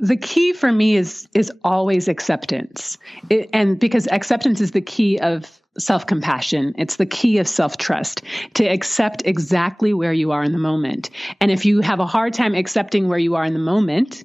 the key for me is is always acceptance it, and because acceptance is the key of self-compassion it's the key of self-trust to accept exactly where you are in the moment and if you have a hard time accepting where you are in the moment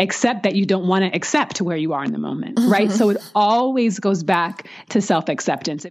accept that you don't want to accept where you are in the moment mm-hmm. right so it always goes back to self-acceptance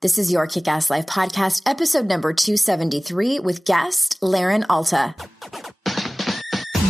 this is your Kick Ass Life podcast, episode number 273 with guest L'Erin Alta.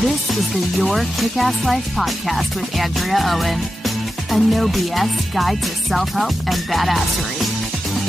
This is the Your Kick Ass Life podcast with Andrea Owen, a no BS guide to self help and badassery.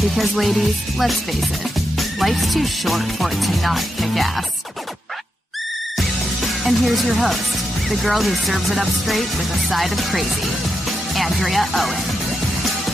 Because, ladies, let's face it, life's too short for it to not kick ass. And here's your host, the girl who serves it up straight with a side of crazy, Andrea Owen.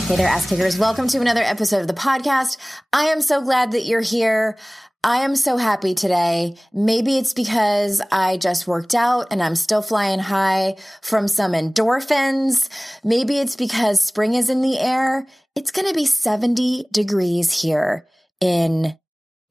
Hey there, ass kickers. Welcome to another episode of the podcast. I am so glad that you're here. I am so happy today. Maybe it's because I just worked out and I'm still flying high from some endorphins. Maybe it's because spring is in the air. It's going to be 70 degrees here in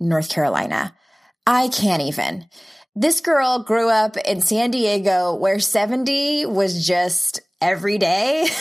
North Carolina. I can't even. This girl grew up in San Diego where 70 was just every day.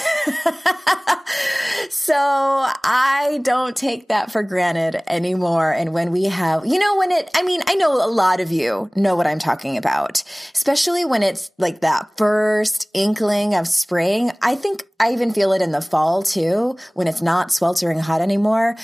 so I don't take that for granted anymore. And when we have, you know, when it, I mean, I know a lot of you know what I'm talking about, especially when it's like that first inkling of spring. I think I even feel it in the fall too, when it's not sweltering hot anymore.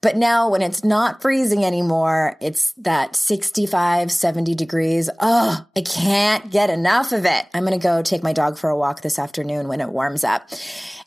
But now when it's not freezing anymore, it's that 65, 70 degrees. Oh, I can't get enough of it. I'm going to go take my dog for a walk this afternoon when it warms up.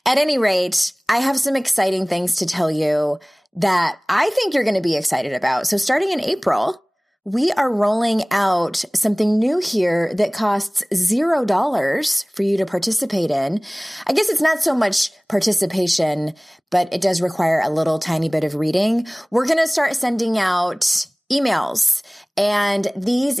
At any rate, I have some exciting things to tell you that I think you're going to be excited about. So starting in April, we are rolling out something new here that costs zero dollars for you to participate in. I guess it's not so much participation, but it does require a little tiny bit of reading. We're going to start sending out emails. And these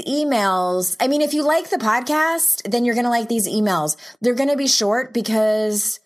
emails, I mean, if you like the podcast, then you're going to like these emails. They're going to be short because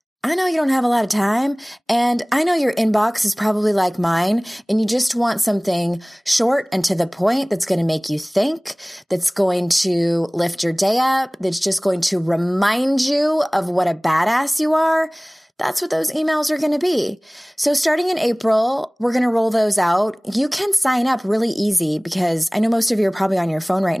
I know you don't have a lot of time and I know your inbox is probably like mine and you just want something short and to the point that's going to make you think, that's going to lift your day up, that's just going to remind you of what a badass you are. That's what those emails are going to be. So starting in April, we're going to roll those out. You can sign up really easy because I know most of you are probably on your phone right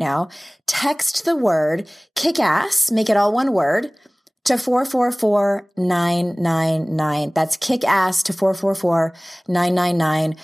now. Text the word kick ass, make it all one word to 444999. That's kick ass to 444999.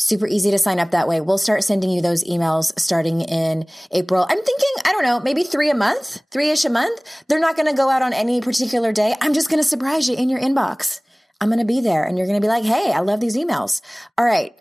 Super easy to sign up that way. We'll start sending you those emails starting in April. I'm thinking, I don't know, maybe three a month, three ish a month. They're not going to go out on any particular day. I'm just going to surprise you in your inbox. I'm going to be there and you're going to be like, Hey, I love these emails. All right.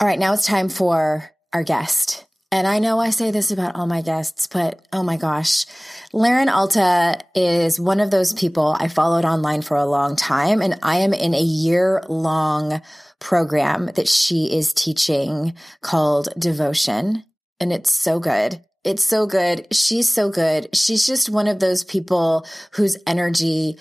All right. Now it's time for our guest. And I know I say this about all my guests, but oh my gosh, L'Erin Alta is one of those people I followed online for a long time. And I am in a year long program that she is teaching called Devotion. And it's so good. It's so good. She's so good. She's just one of those people whose energy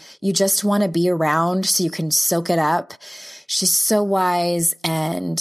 you just want to be around so you can soak it up. She's so wise and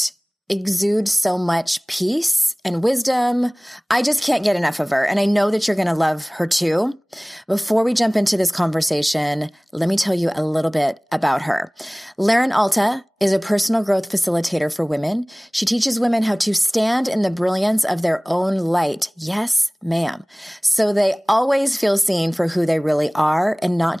exudes so much peace and wisdom. I just can't get enough of her. And I know that you're going to love her too. Before we jump into this conversation, let me tell you a little bit about her. L'Erin Alta is a personal growth facilitator for women. She teaches women how to stand in the brilliance of their own light. Yes, ma'am. So they always feel seen for who they really are and not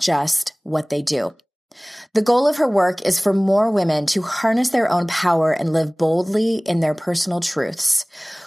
just what they do. The goal of her work is for more women to harness their own power and live boldly in their personal truths.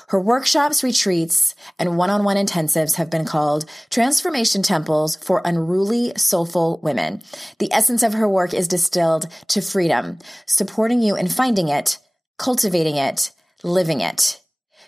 Her workshops, retreats, and one-on-one intensives have been called transformation temples for unruly, soulful women. The essence of her work is distilled to freedom, supporting you in finding it, cultivating it, living it.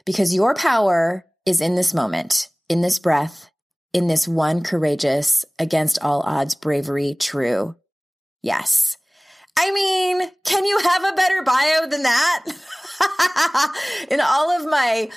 Because your power is in this moment, in this breath, in this one courageous, against all odds bravery, true Yes. I mean, can you have a better bio than that? In all of my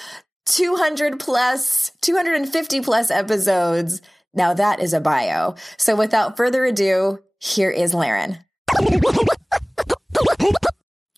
200 plus, 250 plus episodes, now that is a bio. So without further ado, here is L'Erin.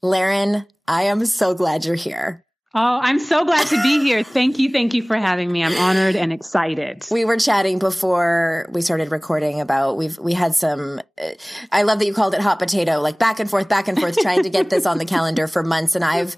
L'Erin, I am so glad you're here. Oh, I'm so glad to be here. Thank you. Thank you for having me. I'm honored and excited. We were chatting before we started recording about we've we had some uh, I love that you called it hot potato, like back and forth, back and forth trying to get this on the calendar for months and I've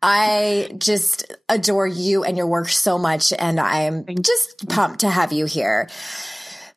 I just adore you and your work so much and I'm just pumped to have you here.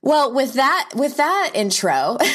Well, with that with that intro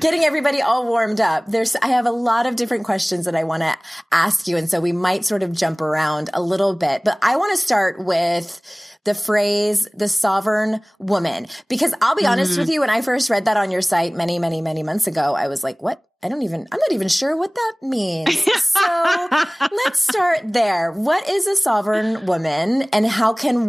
getting everybody all warmed up. There's, I have a lot of different questions that I want to ask you. And so we might sort of jump around a little bit, but I want to start with the phrase, the sovereign woman, because I'll be mm-hmm. honest with you. When I first read that on your site many, many, many months ago, I was like, what? I don't even, I'm not even sure what that means. so let's start there. What is a sovereign woman and how can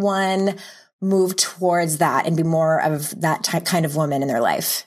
one move towards that and be more of that type, kind of woman in their life?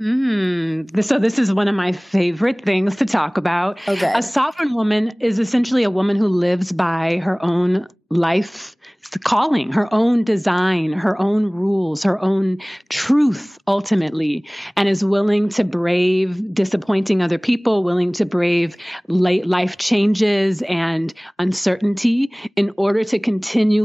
Mm, so this is one of my favorite things to talk about. Okay. A sovereign woman is essentially a woman who lives by her own life calling, her own design, her own rules, her own truth ultimately, and is willing to brave disappointing other people, willing to brave late life changes and uncertainty in order to continue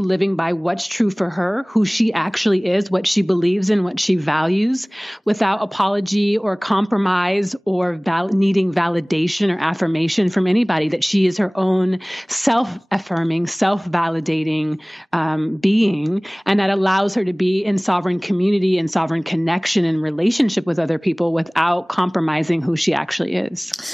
living by what's true for her, who she actually is, what she believes in, what she values, without apology or compromise or val- needing validation or affirmation from anybody, that she is her own self affirming, self validating um, being, and that allows her to be in sovereign community and sovereign connection and relationship with other people without compromising who she actually is.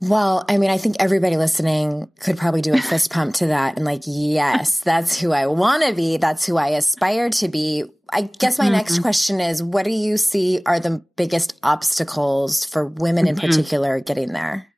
Well, I mean, I think everybody listening could probably do a fist pump to that and like, yes, that's who I want to be. That's who I aspire to be. I guess my mm-hmm. next question is what do you see are the biggest obstacles for women in mm-hmm. particular getting there?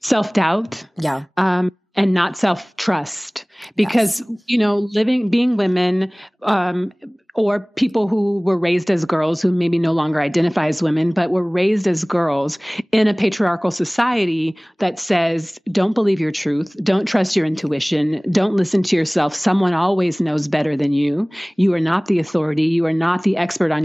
Self doubt. Yeah. Um, and not self trust because yes. you know living being women um, or people who were raised as girls who maybe no longer identify as women, but were raised as girls in a patriarchal society that says, don't believe your truth, don't trust your intuition, don't listen to yourself. Someone always knows better than you. You are not the authority, you are not the expert on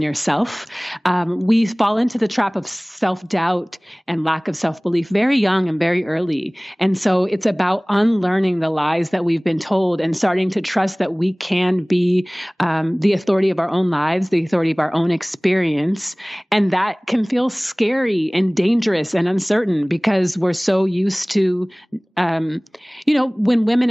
yourself. Um, we fall into the trap of self doubt and lack of self belief very young and very early. And so it's about unlearning the lies that we've been told and starting to trust that we can be um, the authority authority of our own lives, the authority of our own experience. And that can feel scary and dangerous and uncertain because we're so used to, um, you know, when women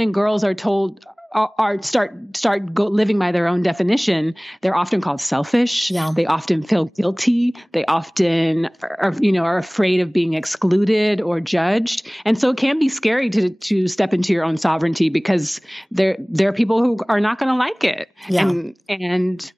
and girls are told, are, start start go, living by their own definition, they're often called selfish. Yeah. They often feel guilty. They often are, you know are afraid of being excluded or judged, and so it can be scary to to step into your own sovereignty because there there are people who are not going to like it. Yeah. And and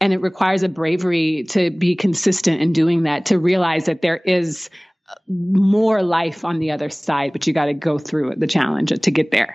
and it requires a bravery to be consistent in doing that to realize that there is more life on the other side, but you got to go through the challenge to get there.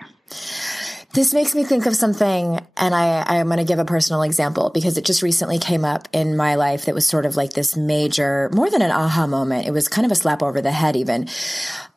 This makes me think of something, and I, I'm going to give a personal example because it just recently came up in my life that was sort of like this major, more than an aha moment. It was kind of a slap over the head, even.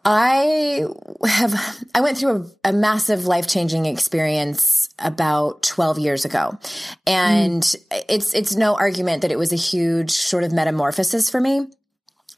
I have, I went through a, a massive life changing experience about 12 years ago. And mm. it's, it's no argument that it was a huge sort of metamorphosis for me.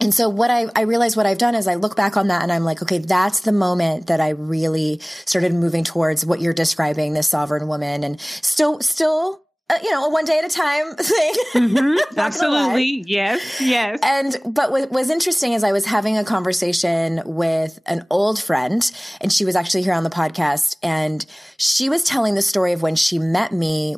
And so what I, I realize what I've done is I look back on that and I'm like, okay, that's the moment that I really started moving towards what you're describing, this sovereign woman. And still, still uh, you know, a one day at a time thing. Mm-hmm. Absolutely. Yes. Yes. And, but what was interesting is I was having a conversation with an old friend and she was actually here on the podcast and she was telling the story of when she met me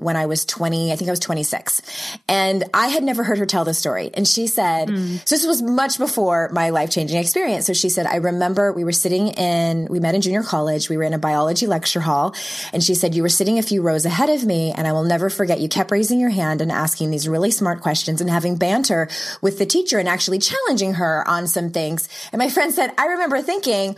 when I was 20, I think I was 26. And I had never heard her tell the story. And she said, mm. so this was much before my life changing experience. So she said, I remember we were sitting in, we met in junior college. We were in a biology lecture hall and she said, you were sitting a few rows ahead of me and I will never forget you kept raising your hand and asking these really smart questions and having banter with the teacher and actually challenging her on some things. And my friend said, I remember thinking,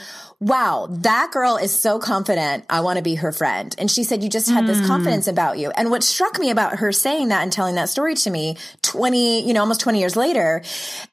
wow, that girl is so confident. I want to be her friend. And she said, you just had mm. this hmm. confidence about you. And what struck me about her saying that and telling that story to me 20, you know, almost 20 years later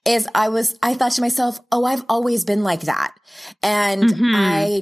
is I was, I thought to myself, oh, I've always been like that. And mm-hmm. I,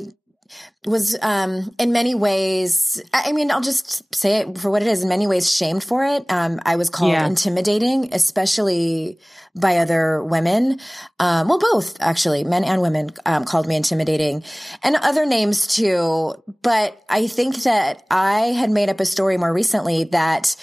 was um, in many ways, I mean, I'll just say it for what it is, in many ways shamed for it. Um, I was called yeah. intimidating, especially by other women. Um, well, both actually, men and women um, called me intimidating and other names too. But I think that I had made up a story more recently that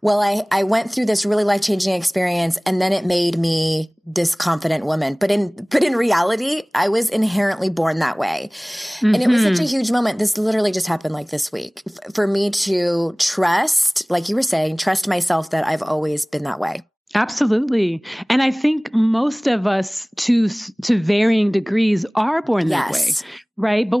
well, I, I went through this really life changing experience and then it made me this confident woman. But in, but in reality, I was inherently born that way. Mm-hmm. And it was such a mm-hmm. huge moment. This literally just happened like this week for me to trust, like you were saying, trust myself that I've always been that way. Absolutely. And I think most of us to to varying degrees are born that yes. way. Right? But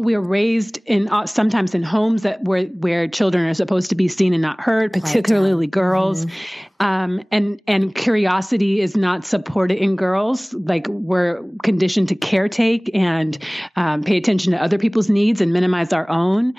we're raised in uh, sometimes in homes that where where children are supposed to be seen and not heard, particularly girls. Mm-hmm. Um, and and curiosity is not supported in girls. Like we're conditioned to caretake and um, pay attention to other people's needs and minimize our own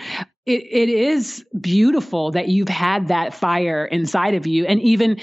it, it is beautiful that you've had that fire inside of you and even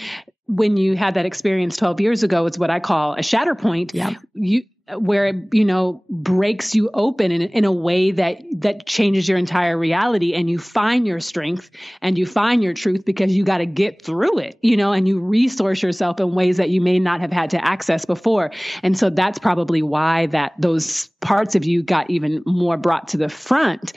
when you had that experience 12 years ago it's what i call a shatter point yeah. you where it you know breaks you open in, in a way that that changes your entire reality and you find your strength and you find your truth because you got to get through it you know and you resource yourself in ways that you may not have had to access before and so that's probably why that those parts of you got even more brought to the front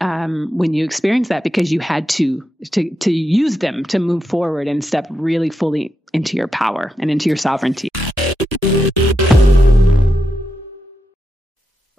um, when you experienced that because you had to to to use them to move forward and step really fully into your power and into your sovereignty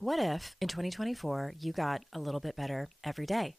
what if in 2024 you got a little bit better every day?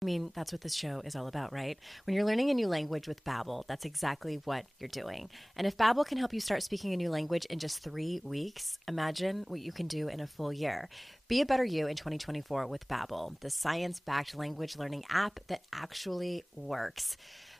I mean, that's what this show is all about, right? When you're learning a new language with Babbel, that's exactly what you're doing. And if Babbel can help you start speaking a new language in just 3 weeks, imagine what you can do in a full year. Be a better you in 2024 with Babbel, the science-backed language learning app that actually works.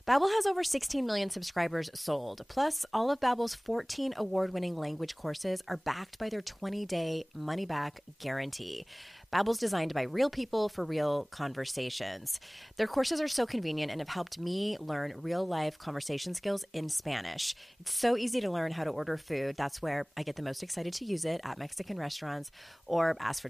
Babbel has over 16 million subscribers sold. Plus, all of Babbel's 14 award-winning language courses are backed by their 20-day money-back guarantee. Babbel's designed by real people for real conversations. Their courses are so convenient and have helped me learn real-life conversation skills in Spanish. It's so easy to learn how to order food. That's where I get the most excited to use it at Mexican restaurants or ask for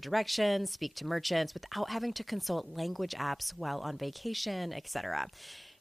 directions, speak to merchants without having to consult language apps while on vacation, etc.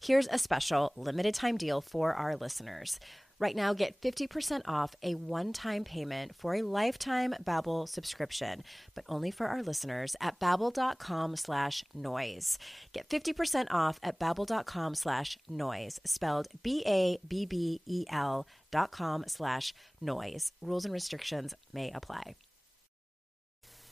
Here's a special limited time deal for our listeners. Right now, get 50% off a one-time payment for a lifetime Babbel subscription, but only for our listeners at babbel.com slash noise. Get 50% off at babbel.com slash noise, spelled B-A-B-B-E-L dot com slash noise. Rules and restrictions may apply.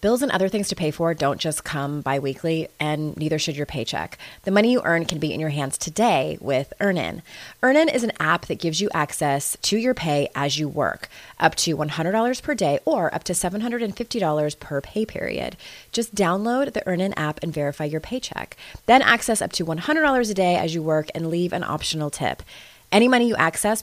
Bills and other things to pay for don't just come biweekly, and neither should your paycheck. The money you earn can be in your hands today with Earnin. Earnin is an app that gives you access to your pay as you work, up to $100 per day or up to $750 per pay period. Just download the Earnin app and verify your paycheck. Then access up to $100 a day as you work and leave an optional tip. Any money you access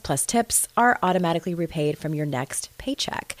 plus tips are automatically repaid from your next paycheck.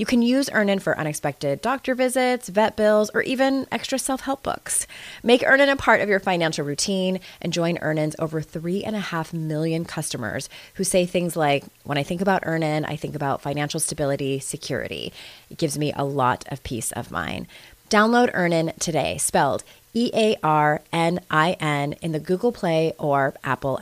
You can use Earnin for unexpected doctor visits, vet bills, or even extra self help books. Make Earnin a part of your financial routine and join Earnin's over three and a half million customers who say things like, When I think about Earnin, I think about financial stability, security. It gives me a lot of peace of mind. Download Earnin today, spelled E A R N I N, in the Google Play or Apple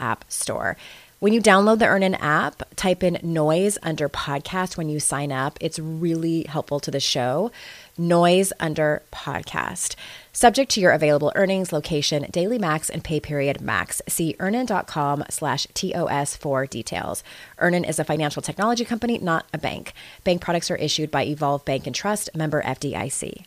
App Store. When you download the Earnin app, type in noise under podcast when you sign up. It's really helpful to the show. Noise under podcast. Subject to your available earnings, location, daily max, and pay period max. See earnin.com slash TOS for details. Earnin is a financial technology company, not a bank. Bank products are issued by Evolve Bank and Trust, member FDIC.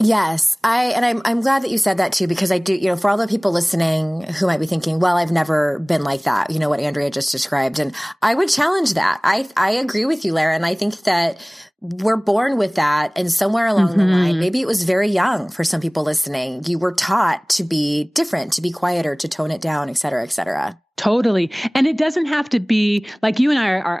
Yes, I and I'm I'm glad that you said that too because I do, you know, for all the people listening who might be thinking, well, I've never been like that, you know what Andrea just described and I would challenge that. I I agree with you, Lara, and I think that we're born with that and somewhere along mm-hmm. the line, maybe it was very young for some people listening. You were taught to be different, to be quieter, to tone it down, et cetera, et cetera. Totally. And it doesn't have to be like you and I are, are,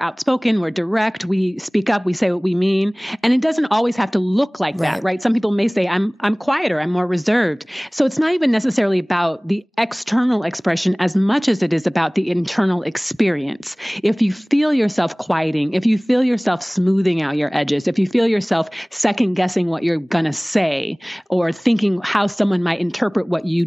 outspoken, we're direct, we speak up, we say what we mean. And it doesn't always have to look like right. that, right? Some people may say, I'm I'm quieter, I'm more reserved. So it's not even necessarily about the external expression as much as it is about the internal experience. If you feel yourself quieting, if you feel yourself smoothing out your edges, if you feel yourself second guessing what you're gonna say or thinking how someone might interpret what you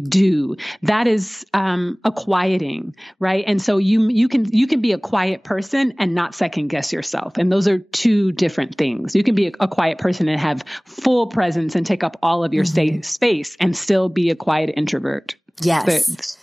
do, that is um, a quieting right and so you you can you can be a quiet person and not second guess yourself and those are two different things you can be a, a quiet person and have full presence and take up all of your mm-hmm. space and still be a quiet introvert yes but,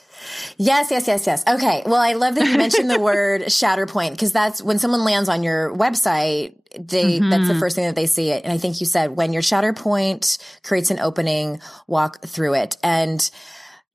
Yes, yes, yes, yes. Okay. Well, I love that you mentioned the word Shatterpoint because that's when someone lands on your website, they mm-hmm. that's the first thing that they see it. And I think you said when your Shatterpoint creates an opening, walk through it. And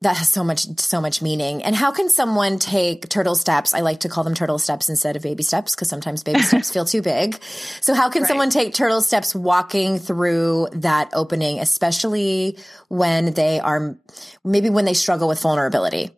that has so much so much meaning. And how can someone take turtle steps? I like to call them turtle steps instead of baby steps because sometimes baby steps feel too big. So how can right. someone take turtle steps walking through that opening especially when they are maybe when they struggle with vulnerability?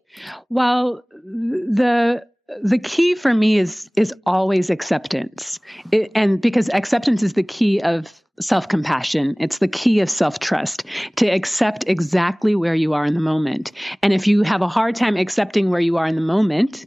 Well the the key for me is is always acceptance. It, and because acceptance is the key of self compassion. It's the key of self trust to accept exactly where you are in the moment. And if you have a hard time accepting where you are in the moment,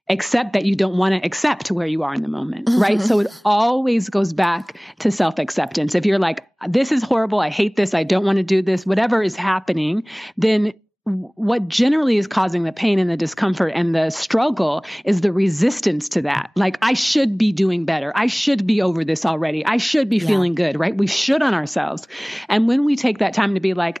accept that you don't want to accept where you are in the moment, mm-hmm. right? so it always goes back to self acceptance. If you're like, this is horrible, I hate this, I don't want to do this, whatever is happening, then what generally is causing the pain and the discomfort and the struggle is the resistance to that. Like, I should be doing better. I should be over this already. I should be yeah. feeling good, right? We should on ourselves. And when we take that time to be like,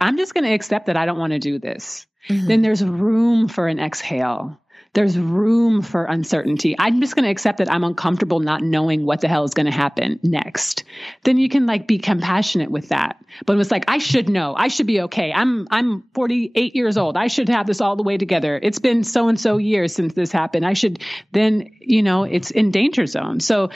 I'm just going to accept that I don't want to do this, mm-hmm. then there's room for an exhale there's room for uncertainty. I'm just going to accept that I'm uncomfortable not knowing what the hell is going to happen next. Then you can like be compassionate with that. But it was like I should know. I should be okay. I'm I'm 48 years old. I should have this all the way together. It's been so and so years since this happened. I should then, you know, it's in danger zone. So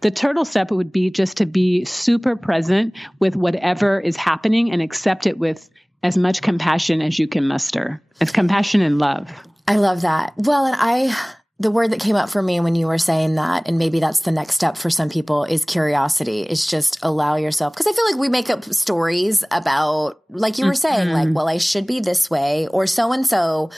the turtle step would be just to be super present with whatever is happening and accept it with as much compassion as you can muster. It's compassion and love. I love that. Well, and I, the word that came up for me when you were saying that, and maybe that's the next step for some people is curiosity, is just allow yourself. Cause I feel like we make up stories about, like you were mm-hmm. saying, like, well, I should be this way, or so and so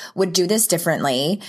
would do this differently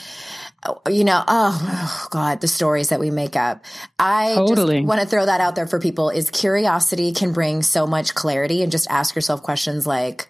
you know, oh, oh, God, the stories that we make up. I totally. want to throw that out there for people is curiosity can bring so much clarity and just ask yourself questions like,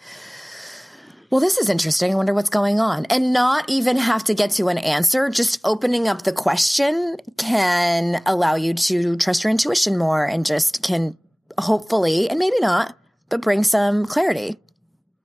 well, this is interesting. I wonder what's going on. And not even have to get to an answer. Just opening up the question can allow you to trust your intuition more and just can hopefully, and maybe not, but bring some clarity.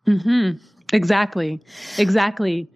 Mm-hmm. Exactly. Exactly.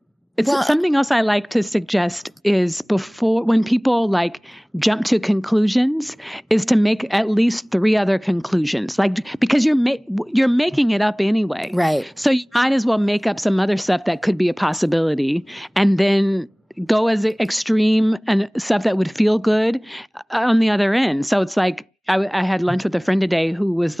It's well, something else I like to suggest is before when people like jump to conclusions is to make at least three other conclusions. Like because you're ma- you're making it up anyway. Right. So you might as well make up some other stuff that could be a possibility and then go as extreme and stuff that would feel good uh, on the other end. So it's like I, I, had lunch with a friend today who was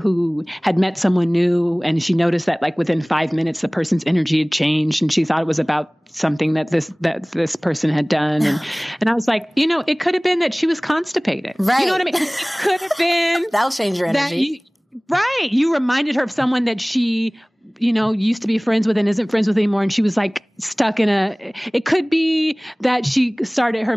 who had met someone new, and she noticed that like within five minutes the person's energy had changed, and she thought it was about something that this that this person had done, and and I was like, you know, it could have been that she was constipated, right? You know what I mean? It could have been that'll change your energy. right. You reminded her of someone that she you know, used to be friends with and isn't friends with anymore. And she was like stuck in a, it could be that she started her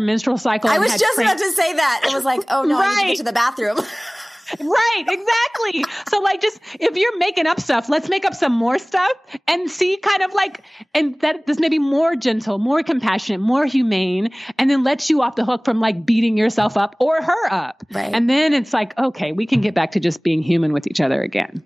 menstrual cycle. I was just about to say that. It was like, oh no, right. I need to get to the bathroom. right, exactly. So like just if you're making up stuff, let's make up some more stuff and see kind of like and that this may be more gentle, more compassionate, more humane, and then lets you off the hook from like beating yourself up or her up. Right. And then it's like, okay, we can get back to just being human with each other again.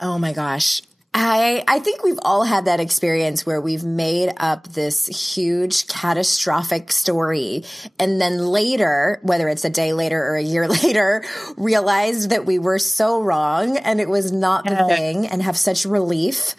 Oh my gosh. I, I think we've all had that experience where we've made up this huge catastrophic story and then later, whether it's a day later or a year later, realized that we were so wrong and it was not the thing and have such relief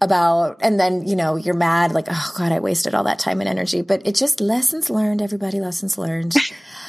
about, and then, you know, you're mad, like, oh God, I wasted all that time and energy, but it just lessons learned, everybody, lessons learned.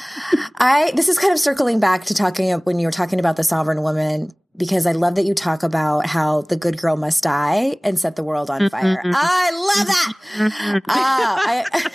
I, this is kind of circling back to talking when you were talking about the sovereign woman because I love that you talk about how the good girl must die and set the world on fire. Mm-hmm. I love that. Mm-hmm. uh, I,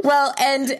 well, and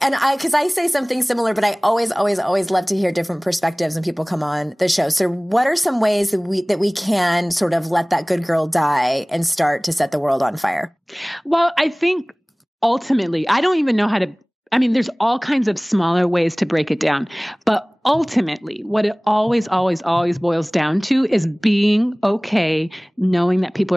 and I because I say something similar, but I always, always, always love to hear different perspectives when people come on the show. So, what are some ways that we that we can sort of let that good girl die and start to set the world on fire? Well, I think ultimately, I don't even know how to. I mean, there's all kinds of smaller ways to break it down, but ultimately, what it always, always, always boils down to is being okay, knowing that people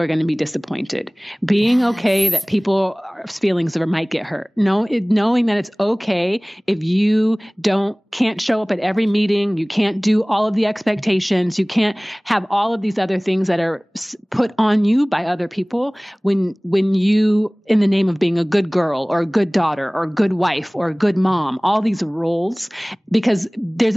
are going to be disappointed, being yes. okay that people feelings or might get hurt. No, it, knowing that it's okay if you don't can't show up at every meeting, you can't do all of the expectations, you can't have all of these other things that are put on you by other people when when you in the name of being a good girl or a good daughter or a good wife or a good mom, all these roles because there's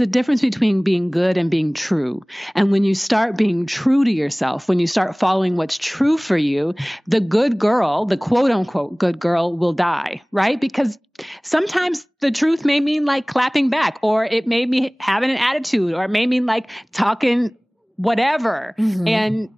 a difference between being good and being true. And when you start being true to yourself, when you start following what's true for you, the good girl, the quote unquote good girl will die, right? Because sometimes the truth may mean like clapping back, or it may mean having an attitude, or it may mean like talking whatever. Mm-hmm. And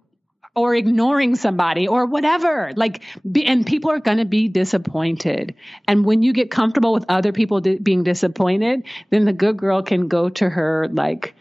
or ignoring somebody or whatever like be, and people are going to be disappointed and when you get comfortable with other people di- being disappointed then the good girl can go to her like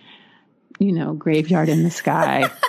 you know graveyard in the sky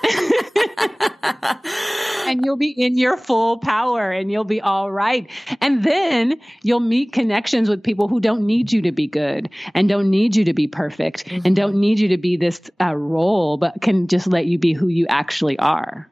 and you'll be in your full power and you'll be all right. And then you'll meet connections with people who don't need you to be good and don't need you to be perfect mm-hmm. and don't need you to be this uh, role, but can just let you be who you actually are.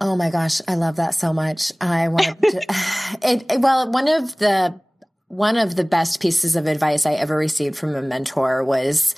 Oh my gosh, I love that so much. I want to, it, well, one of the one of the best pieces of advice I ever received from a mentor was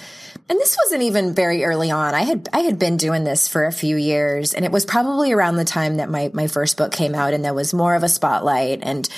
and this wasn't even very early on. I had I had been doing this for a few years and it was probably around the time that my my first book came out and there was more of a spotlight and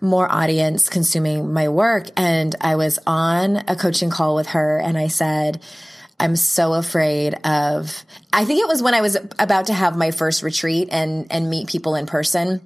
more audience consuming my work and I was on a coaching call with her and I said I'm so afraid of I think it was when I was about to have my first retreat and and meet people in person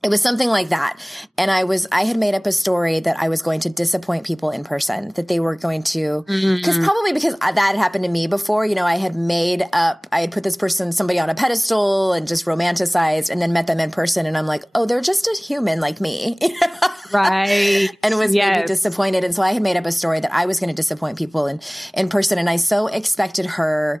it was something like that. And I was, I had made up a story that I was going to disappoint people in person, that they were going to, because mm-hmm. probably because that had happened to me before, you know, I had made up, I had put this person, somebody on a pedestal and just romanticized and then met them in person. And I'm like, oh, they're just a human like me. right. and was yes. maybe disappointed. And so I had made up a story that I was going to disappoint people in, in person. And I so expected her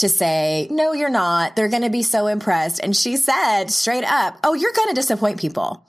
to say, no, you're not. They're going to be so impressed. And she said straight up, oh, you're going to disappoint people.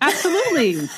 Absolutely.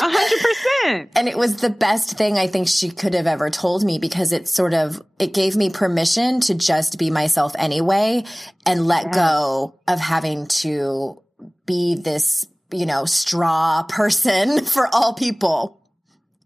A hundred percent. And it was the best thing I think she could have ever told me because it sort of, it gave me permission to just be myself anyway and let yes. go of having to be this, you know, straw person for all people.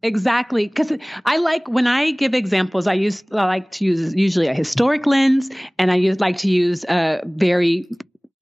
Exactly. Because I like when I give examples, I use, I like to use usually a historic lens and I use like to use a very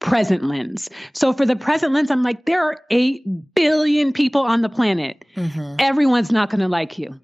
present lens. So for the present lens, I'm like, there are 8 billion people on the planet. Mm-hmm. Everyone's not going to like you.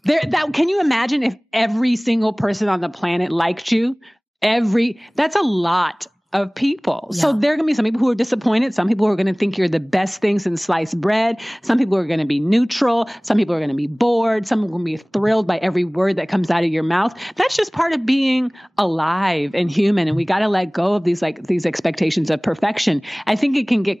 There, that, can you imagine if every single person on the planet liked you? Every, that's a lot of people. Yeah. So there are going to be some people who are disappointed. Some people who are going to think you're the best things in sliced bread. Some people are going to be neutral. Some people are going to be bored. Some are going to be thrilled by every word that comes out of your mouth. That's just part of being alive and human. And we got to let go of these like these expectations of perfection. I think it can get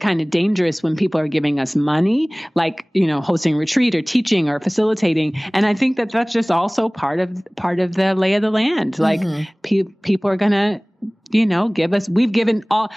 kind of dangerous when people are giving us money, like, you know, hosting retreat or teaching or facilitating. And I think that that's just also part of part of the lay of the land. Like mm-hmm. pe- people are going to you know, give us, we've given all,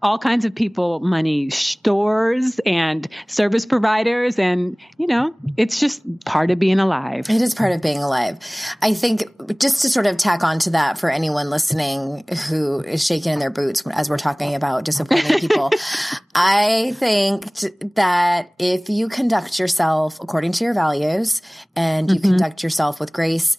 all kinds of people money, stores and service providers. And, you know, it's just part of being alive. It is part of being alive. I think just to sort of tack on to that for anyone listening who is shaking in their boots as we're talking about disappointing people, I think that if you conduct yourself according to your values and you mm-hmm. conduct yourself with grace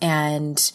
and,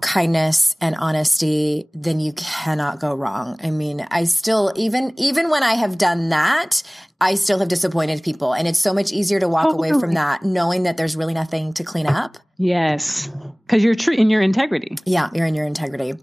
kindness and honesty, then you cannot go wrong. I mean, I still, even, even when I have done that, I still have disappointed people. And it's so much easier to walk away from that knowing that there's really nothing to clean up. Yes. Cause you're true in your integrity. Yeah. You're in your integrity.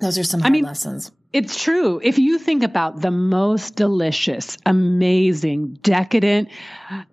Those are some I mean, lessons. It's true. If you think about the most delicious, amazing, decadent,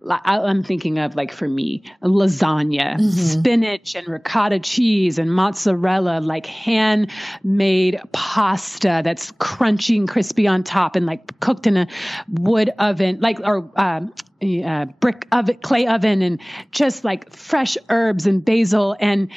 I'm thinking of like for me, lasagna, mm-hmm. spinach and ricotta cheese and mozzarella, like handmade pasta that's crunchy and crispy on top and like cooked in a wood oven, like, or, um, uh, brick oven, clay oven, and just like fresh herbs and basil, and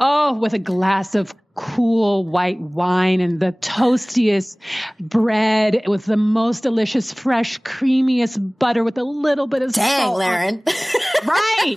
oh, with a glass of cool white wine and the toastiest bread with the most delicious, fresh, creamiest butter with a little bit of Dang, salt. L'Erin. right.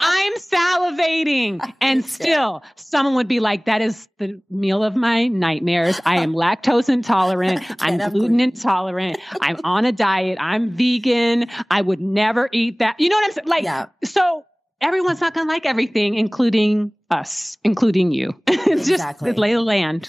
I'm salivating. And still, someone would be like, that is the meal of my nightmares. I am lactose intolerant. I'm gluten intolerant. I'm on a diet. I'm vegan. I would never eat that. You know what I'm saying? Like, yeah. so everyone's not going to like everything, including us, including you. it's exactly. just lay the land.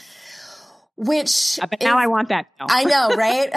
Which but now I want that. I know, right?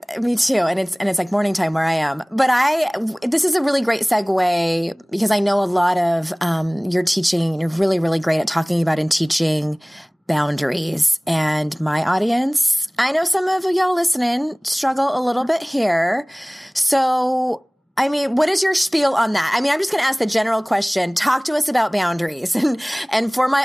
Me too. And it's and it's like morning time where I am. But I this is a really great segue because I know a lot of um, your teaching. You're really really great at talking about and teaching boundaries. And my audience, I know some of y'all listening struggle a little bit here. So I mean, what is your spiel on that? I mean, I'm just going to ask the general question. Talk to us about boundaries. And, and for my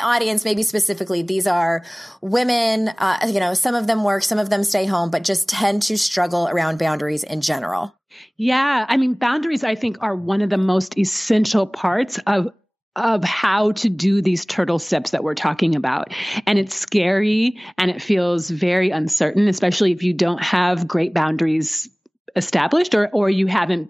audience, maybe specifically, these are women, uh, you know, some of them work, some of them stay home, but just tend to struggle around boundaries in general. Yeah. I mean, boundaries, I think, are one of the most essential parts of of how to do these turtle steps that we're talking about. And it's scary and it feels very uncertain, especially if you don't have great boundaries established or or you haven't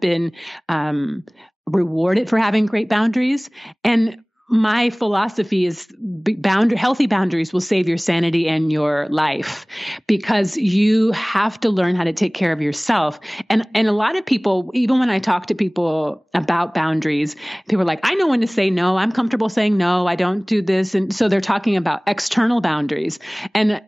been um, rewarded for having great boundaries. And my philosophy is bound, healthy boundaries will save your sanity and your life because you have to learn how to take care of yourself. And, and a lot of people, even when I talk to people about boundaries, people are like, I know when to say no. I'm comfortable saying no. I don't do this. And so they're talking about external boundaries. And,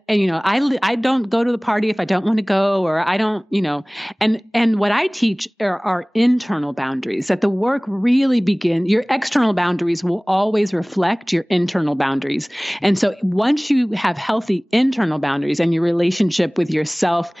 and, you know, I, I don't go to the party if I don't want to go or I don't, you know, and, and what I teach are, are internal boundaries that the work really begin. Your external boundaries will always always reflect your internal boundaries. And so once you have healthy internal boundaries and your relationship with yourself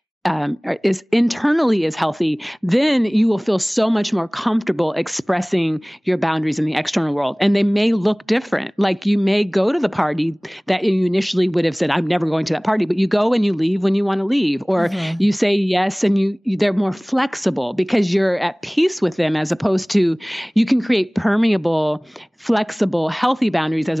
um, is internally is healthy, then you will feel so much more comfortable expressing your boundaries in the external world. And they may look different. Like you may go to the party that you initially would have said, I'm never going to that party, but you go and you leave when you want to leave. Or mm-hmm. you say yes and you, they're more flexible because you're at peace with them as opposed to you can create permeable, flexible, healthy boundaries as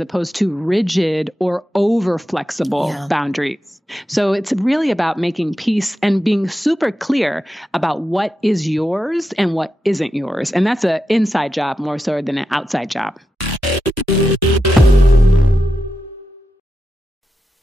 opposed to rigid or over flexible yeah. boundaries. So it's really about making peace and being super clear about what is yours and what isn't yours. And that's an inside job more so than an outside job.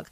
dog.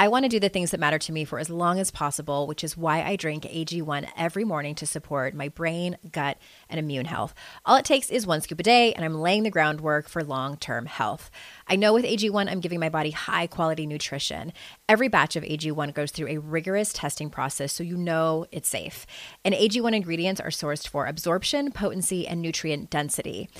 I want to do the things that matter to me for as long as possible, which is why I drink AG1 every morning to support my brain, gut, and immune health. All it takes is one scoop a day, and I'm laying the groundwork for long term health. I know with AG1, I'm giving my body high quality nutrition. Every batch of AG1 goes through a rigorous testing process so you know it's safe. And AG1 ingredients are sourced for absorption, potency, and nutrient density.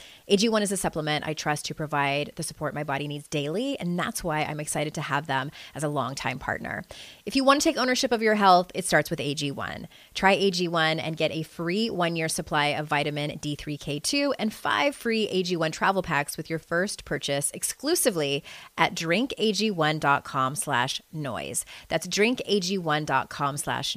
AG1 is a supplement I trust to provide the support my body needs daily, and that's why I'm excited to have them as a longtime partner. If you want to take ownership of your health, it starts with AG1. Try AG1 and get a free one year supply of vitamin D3K2 and five free AG1 travel packs with your first purchase exclusively at drinkag1.com slash noise. That's drinkag1.com slash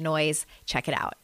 noise. Check it out.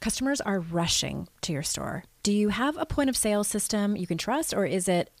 Customers are rushing to your store. Do you have a point of sale system you can trust, or is it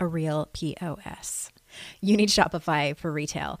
a real POS? You need Shopify for retail.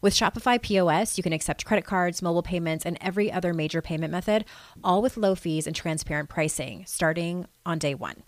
With Shopify POS, you can accept credit cards, mobile payments, and every other major payment method, all with low fees and transparent pricing, starting on day one.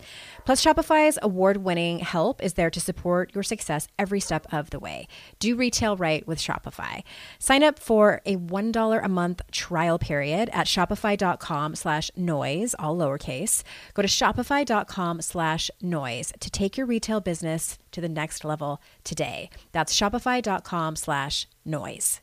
Plus, Shopify's award winning help is there to support your success every step of the way. Do retail right with Shopify. Sign up for a $1 a month trial period at shopify.com slash noise, all lowercase. Go to shopify.com slash noise to take your retail business to the next level today. That's shopify.com slash noise.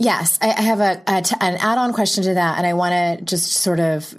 Yes, I, I have a, a t- an add-on question to that, and I want to just sort of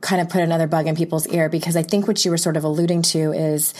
kind of put another bug in people's ear because I think what you were sort of alluding to is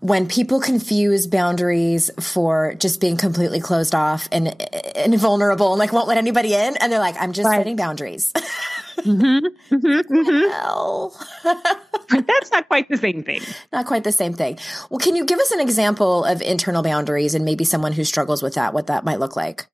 when people confuse boundaries for just being completely closed off and, and vulnerable and like won't let anybody in, and they're like, "I'm just right. setting boundaries." mm-hmm. Mm-hmm. mm-hmm. That's not quite the same thing. Not quite the same thing. Well, can you give us an example of internal boundaries and maybe someone who struggles with that, what that might look like?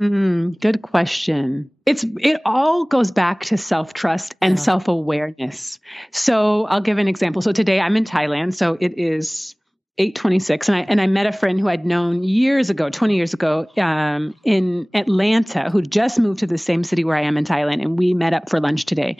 Mm, good question. It's it all goes back to self trust and yeah. self awareness. So I'll give an example. So today I'm in Thailand. So it is 826 and I and I met a friend who I'd known years ago, 20 years ago, um, in Atlanta, who just moved to the same city where I am in Thailand, and we met up for lunch today,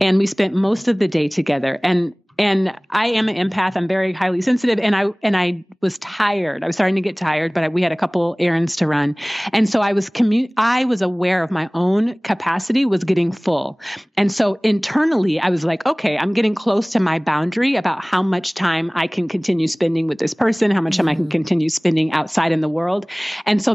and we spent most of the day together. And and I am an empath. I'm very highly sensitive, and I and I was tired. I was starting to get tired, but I, we had a couple errands to run, and so I was commu- I was aware of my own capacity was getting full, and so internally I was like, okay, I'm getting close to my boundary about how much time I can continue spending with this person, how much time mm-hmm. I can mm-hmm. continue spending outside in the world, and so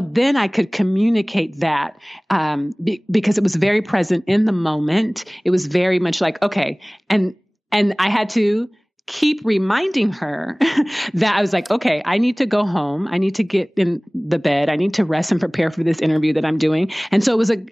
then I could communicate that um, be, because it was very present in the moment. It was very much like, okay, and and I had to keep reminding her that I was like, okay, I need to go home. I need to get in the bed. I need to rest and prepare for this interview that I'm doing. And so it was a,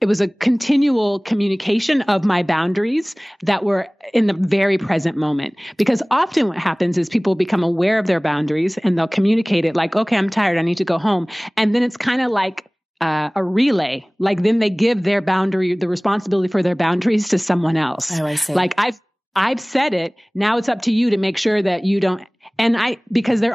it was a continual communication of my boundaries that were in the very present moment. Because often what happens is people become aware of their boundaries and they'll communicate it like, okay, I'm tired. I need to go home. And then it's kind of like, uh, a relay. Like then they give their boundary, the responsibility for their boundaries to someone else. Oh, I see. Like I've I've said it. Now it's up to you to make sure that you don't. And I, because they're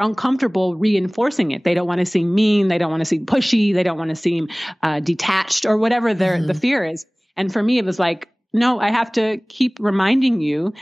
uncomfortable reinforcing it. They don't want to seem mean. They don't want to seem pushy. They don't want to seem uh, detached or whatever their mm-hmm. the fear is. And for me, it was like, no, I have to keep reminding you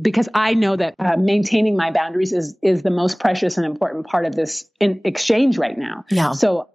because I know that uh, maintaining my boundaries is is the most precious and important part of this in exchange right now. Yeah. So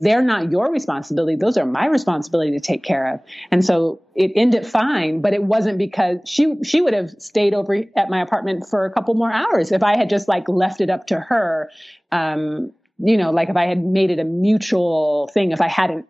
they're not your responsibility. Those are my responsibility to take care of. And so it ended fine, but it wasn't because she, she would have stayed over at my apartment for a couple more hours if I had just like left it up to her. Um, you know, like if I had made it a mutual thing, if I hadn't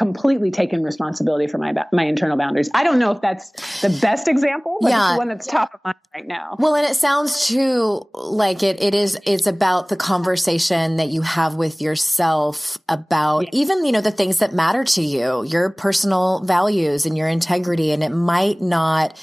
completely taken responsibility for my my internal boundaries. I don't know if that's the best example, but yeah. it's the one that's top of mind right now. Well, and it sounds too like it it is it's about the conversation that you have with yourself about yeah. even you know the things that matter to you, your personal values and your integrity and it might not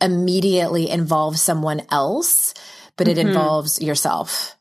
immediately involve someone else, but it mm-hmm. involves yourself.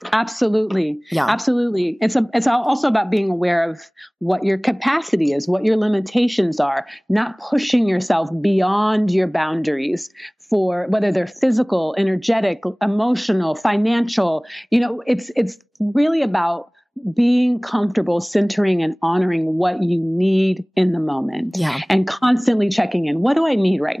Absolutely. Yeah. Absolutely. It's a, it's also about being aware of what your capacity is, what your limitations are, not pushing yourself beyond your boundaries for whether they're physical, energetic, emotional, financial. You know, it's it's really about being comfortable centering and honoring what you need in the moment yeah. and constantly checking in. What do i need right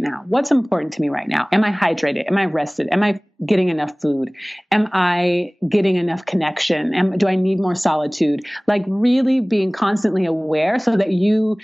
now? What's important to me right now? Am i hydrated? Am i rested? Am i getting enough food? Am i getting enough connection? Am, do i need more solitude? Like really being constantly aware so that you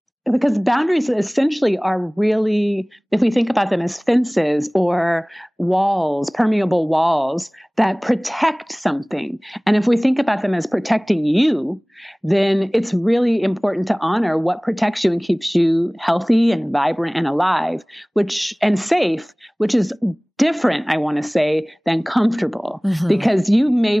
because boundaries essentially are really, if we think about them as fences or walls, permeable walls that protect something. And if we think about them as protecting you, then it's really important to honor what protects you and keeps you healthy and vibrant and alive, which and safe, which is different, I want to say, than comfortable mm-hmm. because you may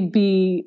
be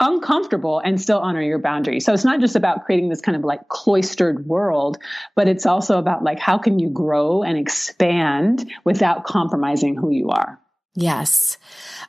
uncomfortable and still honor your boundaries. So it's not just about creating this kind of like cloistered world, but it's also about like how can you grow and expand without compromising who you are. Yes.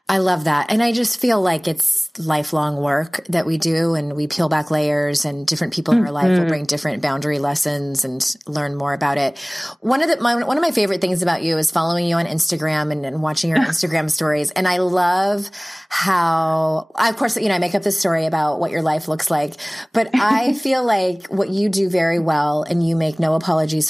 I love that. And I just feel like it's lifelong work that we do and we peel back layers and different people in our life will mm-hmm. bring different boundary lessons and learn more about it. One of the, my, one of my favorite things about you is following you on Instagram and, and watching your Instagram stories. And I love how, I, of course, you know, I make up this story about what your life looks like, but I feel like what you do very well and you make no apologies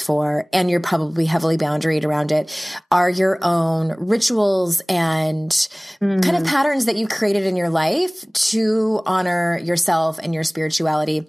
for, and you're probably heavily boundaried around it are your own rituals and mm. kind of mm. patterns that you created in your life to honor yourself and your spirituality.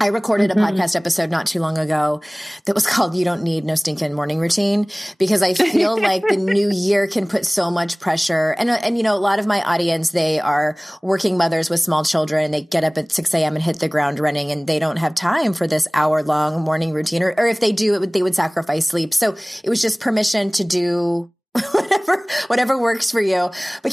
I recorded mm-hmm. a podcast episode not too long ago that was called You Don't Need No Stinking Morning Routine because I feel like the new year can put so much pressure. And, and, you know, a lot of my audience, they are working mothers with small children and they get up at 6 a.m. and hit the ground running and they don't have time for this hour long morning routine. Or, or if they do, it would, they would sacrifice sleep. So it was just permission to do whatever whatever works for you. But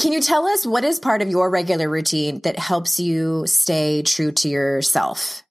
can you tell us what is part of your regular routine that helps you stay true to yourself?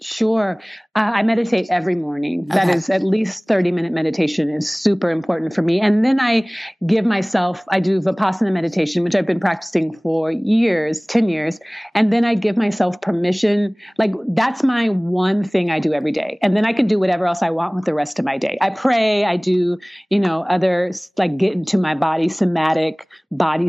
Sure. Uh, I meditate every morning. Okay. That is at least 30 minute meditation is super important for me. And then I give myself, I do Vipassana meditation, which I've been practicing for years, 10 years. And then I give myself permission. Like that's my one thing I do every day. And then I can do whatever else I want with the rest of my day. I pray, I do, you know, other like get into my body, somatic, body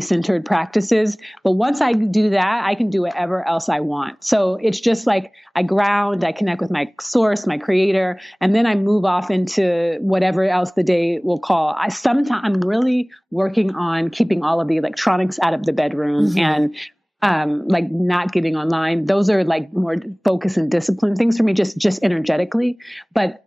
centered practices. But once I do that, I can do whatever else I want. So it's just like I ground, I connect with my source, my creator, and then I move off into whatever else the day will call. I sometimes I'm really working on keeping all of the electronics out of the bedroom mm-hmm. and um, like not getting online. Those are like more focus and discipline things for me, just just energetically. But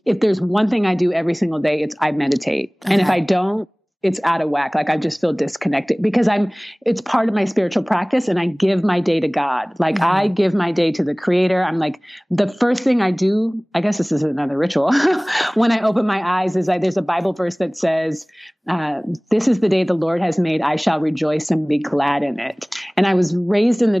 if there's one thing I do every single day, it's I meditate. Okay. And if I don't, it's out of whack. Like I just feel disconnected because I'm, it's part of my spiritual practice and I give my day to God. Like mm-hmm. I give my day to the creator. I'm like, the first thing I do, I guess this is another ritual. when I open my eyes is I, there's a Bible verse that says, uh, this is the day the Lord has made. I shall rejoice and be glad in it. And I was raised in the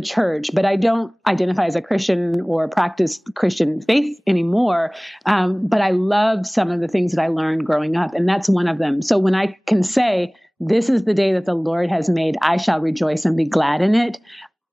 church, but I don't identify as a Christian or practice Christian faith anymore. Um, but I love some of the things that I learned growing up, and that's one of them. So when I can say, this is the day that the Lord has made, I shall rejoice and be glad in it.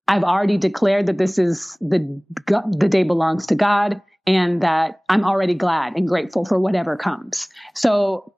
I've already declared that this is the the day belongs to God and that I'm already glad and grateful for whatever comes. So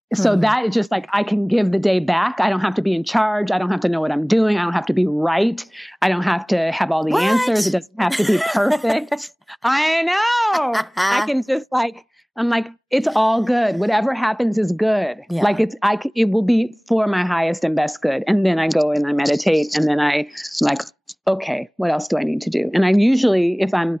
so mm-hmm. that is just like I can give the day back. I don't have to be in charge. I don't have to know what I'm doing. I don't have to be right. I don't have to have all the what? answers. It doesn't have to be perfect. I know. I can just like I'm like it's all good. Whatever happens is good. Yeah. Like it's I it will be for my highest and best good. And then I go and I meditate and then I I'm like okay, what else do I need to do? And I usually if I'm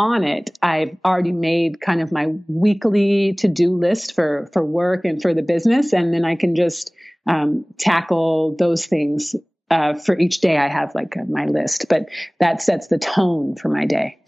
on it, I've already made kind of my weekly to do list for for work and for the business, and then I can just um, tackle those things uh, for each day. I have like my list, but that sets the tone for my day.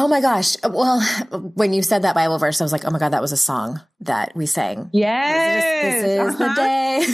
Oh my gosh. Well, when you said that Bible verse, I was like, oh my God, that was a song that we sang. Yes. This is, this is uh-huh. the day.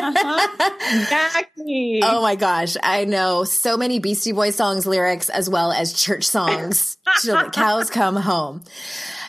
uh-huh. Exactly. Oh my gosh. I know so many Beastie Boys songs, lyrics, as well as church songs cows come home.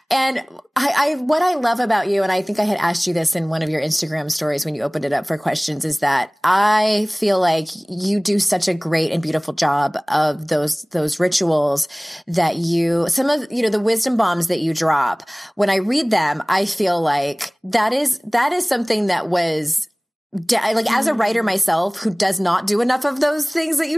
And I, I, what I love about you, and I think I had asked you this in one of your Instagram stories when you opened it up for questions, is that I feel like you do such a great and beautiful job of those, those rituals that you, some of, you know, the wisdom bombs that you drop. When I read them, I feel like that is, that is something that was like as a mm. writer myself who does not do enough of those things that you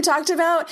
talked about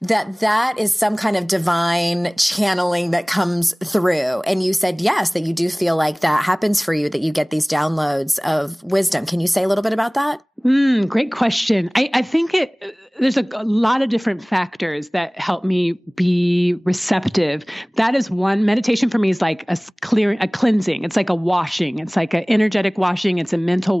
that that is some kind of divine channeling that comes through. And you said yes that you do feel like that happens for you that you get these downloads of wisdom. Can you say a little bit about that mm, great question I, I think it there's a, a, lot of different factors that help me be receptive. That is one. Meditation for me is like a clearing, a cleansing. It's like a washing. It's like an energetic washing. It's a mental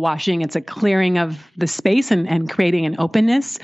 washing. It's a clearing of the space and, and creating an openness.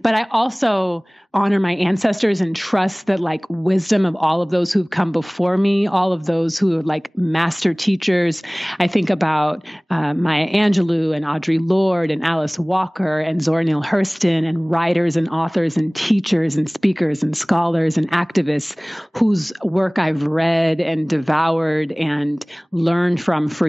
But I also honor my ancestors and trust that like wisdom of all of those who've come before me, all of those who are like master teachers. I think about uh, Maya Angelou and Audre Lorde and Alice Walker and Zora Neale Hurston and writers and authors and teachers and speakers and scholars and activists whose work I've read and devoured and learned from for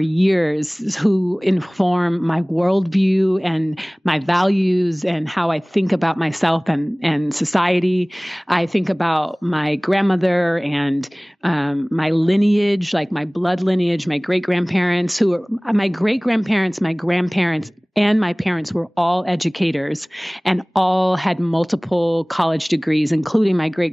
years, who inform my worldview and my values and how I think about myself and, and society society. I think about my grandmother and um, my lineage, like my blood lineage, my great grandparents, who are my great grandparents, my grandparents and my parents were all educators and all had multiple college degrees, including my great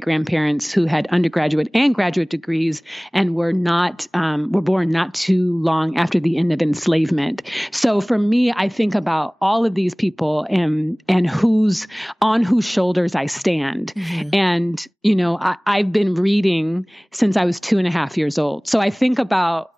grandparents who had undergraduate and graduate degrees and were not um, were born not too long after the end of enslavement. So for me, I think about all of these people and and who's on whose shoulders I stand. Mm-hmm. And you know, I, I've been reading since I was two and a half years old. So I think about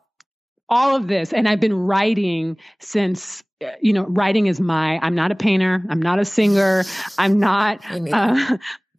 all of this and i've been writing since you know, writing is my, I'm not a painter, I'm not a singer, I'm not, uh,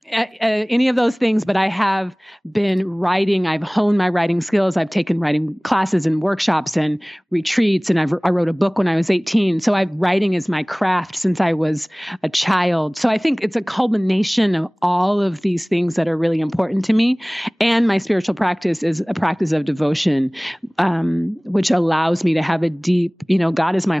any of those things, but I have been writing. I've honed my writing skills. I've taken writing classes and workshops and retreats, and I've, I wrote a book when I was 18. So I've writing is my craft since I was a child. So I think it's a culmination of all of these things that are really important to me. And my spiritual practice is a practice of devotion, um, which allows me to have a deep, you know, God is my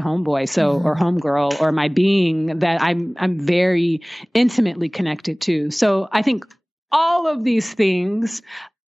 homeboy, so mm-hmm. or homegirl, or my being that I'm I'm very intimately connected to. So I think all of these things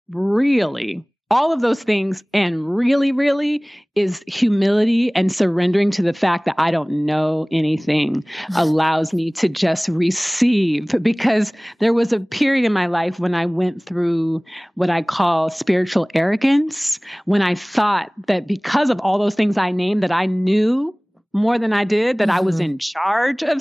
really all of those things and really really is humility and surrendering to the fact that i don't know anything allows me to just receive because there was a period in my life when i went through what i call spiritual arrogance when i thought that because of all those things i named that i knew more than i did that mm-hmm. i was mm-hmm. in charge of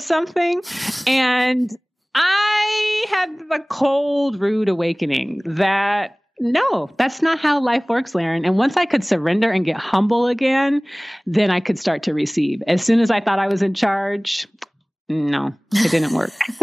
something and I had the cold, rude awakening that no, that's not how life works, L'Erin. And once I could surrender and get humble again, then I could start to receive. As soon as I thought I was in charge, no, it didn't work.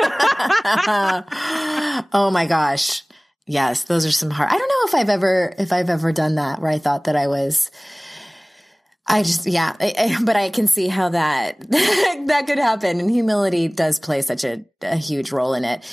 oh my gosh. Yes, those are some hard. I don't know if I've ever if I've ever done that where I thought that I was I just, yeah, I, I, but I can see how that, that could happen. And humility does play such a, a huge role in it.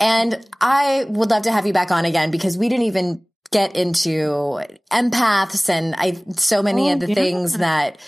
And I would love to have you back on again because we didn't even get into empaths and I, so many oh, of the yeah. things that,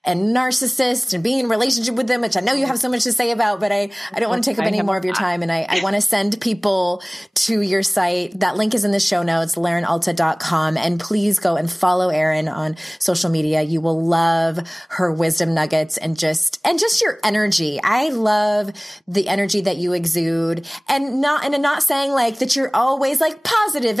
and narcissists and being in relationship with them, which I know you have so much to say about, but I, I don't want to take up any more of your time. And I, I want to send people to your site. That link is in the show notes, lerinalta.com. And please go and follow Erin on social media. You will love her wisdom nuggets and just, and just your energy. I love the energy that you exude and not, and not saying like that you're always like positive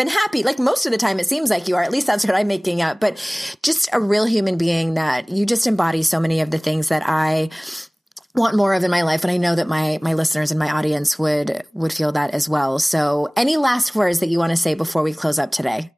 and happy. Like most of the time it seems like you are, at least that's what I'm making up, but just a real human being that you just embody embody so many of the things that I want more of in my life and I know that my my listeners and my audience would would feel that as well. So any last words that you want to say before we close up today?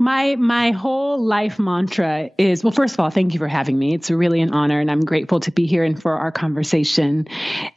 My my whole life mantra is well first of all thank you for having me. It's really an honor and I'm grateful to be here and for our conversation.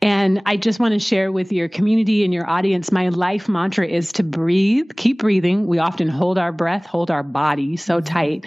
And I just want to share with your community and your audience my life mantra is to breathe keep breathing. We often hold our breath hold our body so mm-hmm. tight.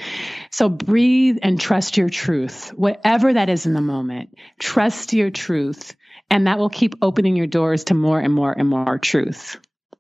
So breathe and trust your truth. Whatever that is in the moment trust your truth and that will keep opening your doors to more and more and more truth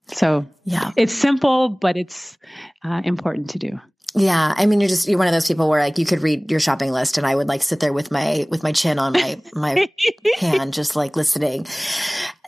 so yeah, it's simple, but it's uh, important to do. Yeah, I mean, you're just you're one of those people where like you could read your shopping list, and I would like sit there with my with my chin on my my hand, just like listening.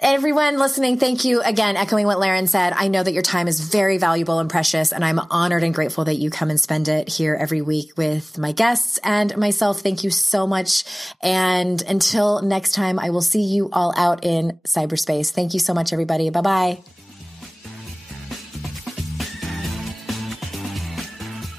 Everyone listening, thank you again. Echoing what L'Erin said, I know that your time is very valuable and precious, and I'm honored and grateful that you come and spend it here every week with my guests and myself. Thank you so much. And until next time, I will see you all out in cyberspace. Thank you so much, everybody. Bye bye.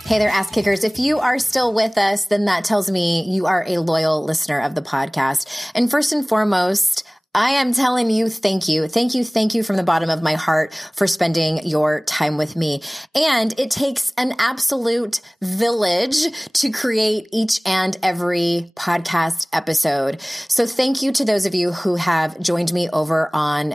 Hey there, ass kickers. If you are still with us, then that tells me you are a loyal listener of the podcast. And first and foremost, I am telling you, thank you. Thank you. Thank you from the bottom of my heart for spending your time with me. And it takes an absolute village to create each and every podcast episode. So thank you to those of you who have joined me over on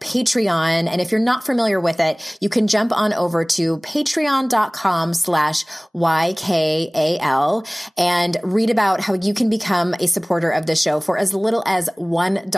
Patreon. And if you're not familiar with it, you can jump on over to patreon.com slash YKAL and read about how you can become a supporter of the show for as little as $1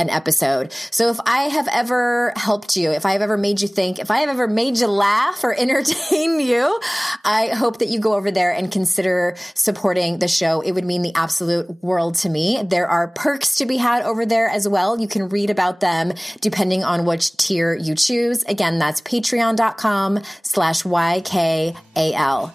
an episode. So if I have ever helped you, if I have ever made you think, if I have ever made you laugh or entertain you, I hope that you go over there and consider supporting the show. It would mean the absolute world to me. There are perks to be had over there as well. You can read about them depending on which tier you choose. Again, that's patreon.com slash YKAL.